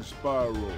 Greetings, Spyro.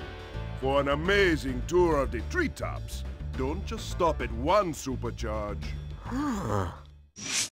For an amazing tour of the treetops, don't just stop at one supercharge.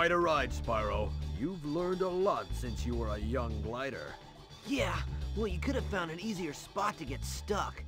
quite a ride, Spyro. You've learned a lot since you were a young glider. Yeah, well, you could have found an easier spot to get stuck.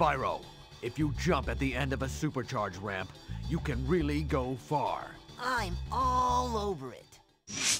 Spyro, if you jump at the end of a supercharge ramp, you can really go far. I'm all over it.